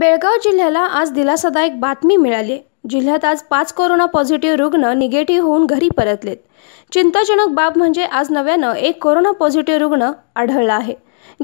बेळगाव जिल्ह्याला आज दिलासादायक बातमी मिळाली. जिल्ह्यात आज पाच कोरोना पॉझिटिव्ह रुग्ण निगेटिव्ह होऊन घरी परतलेत. चिंताजनक बाब म्हणजे आज नव्यानं एक कोरोना पॉझिटिव्ह रुग्ण आढळला आहे.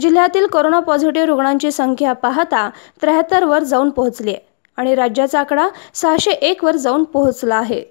जिल्ह्यातील कोरोना पॉझिटिव्ह रुग्णांची संख्या पाहता त्र्याहत्तरवर जाऊन पोहोचली आहे आणि राज्याचा आकडा सहाशे एकवर जाऊन पोहोचला आहे.